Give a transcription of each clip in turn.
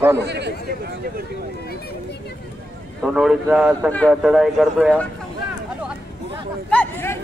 चालू। सोनवडीचा संघ चढाई करतोय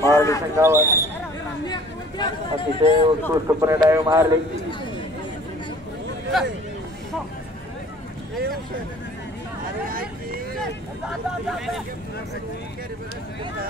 मारली संघावर। अतिशय उत्कृष्टपणे डायव मारली।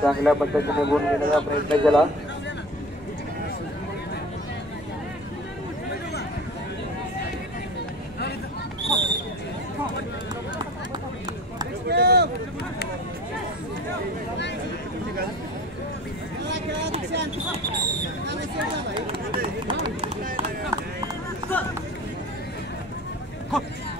चांगल्या पद्धतीने गुण घेण्याचा प्रयत्न केला.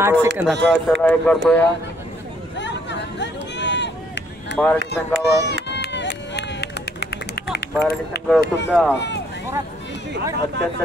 आठ सेकंदात. संघ चढाई करतोय. मराठी संघावर. मराठी संघ सुद्धा अत्यंत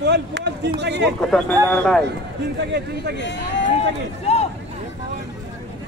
पोल पोल तीनचा घे गुण कसा मिळणार नाही.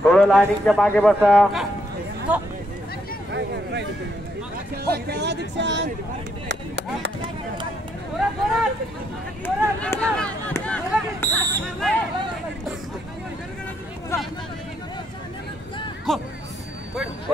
थोडं लाईनिंगच्या मागे बसा.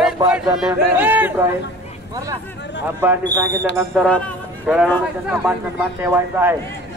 अंपायरचा अंपायरने सांगितल्यानंतर खेळाडूंना त्यांचा मान सन्मान ठेवायचा आहे.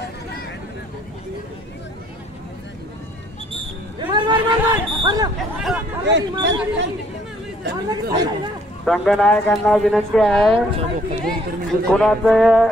संघनायकांना विनंती आहे की कुणाचं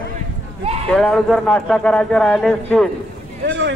खेळाडू जर नाश्ता करायचे राहिले असतील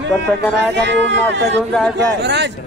तर संघनायकाने येऊन नाश्ता घेऊन जायचा आहे.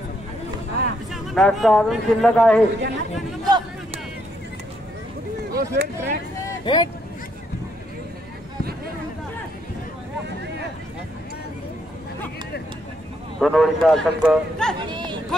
नाश्ता अजून शिल्लक आहे. सोनवडीचा संघ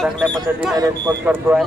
चांगल्या पद्धतीने रेस्पॉन्स करतोय.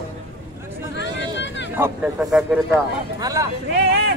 आपल्या संघाकरिता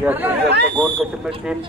जास्तीत जास्त गुण कसे मिळतील?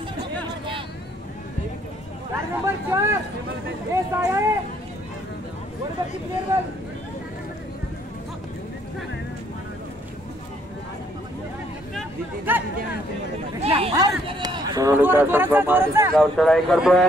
सोनवडीचा संघ संघावर चढाई करतोय.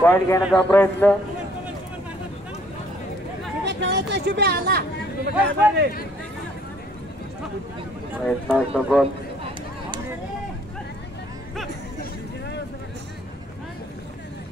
पॉईंट घेण्याचा प्रयत्न.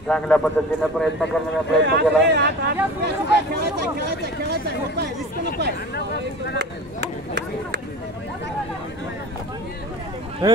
चांगल्या पद्धतीने प्रयत्न करण्याचा प्रयत्न केला.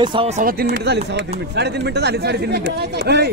सव्वा सव्वा तीन मिनिटं झाली सव्वा तीन मिनिट. साडेतीन मिनिटं झाली साडेतीन मिनिटं.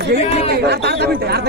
हे- अर्धा अर्धा मिनिट अर्धा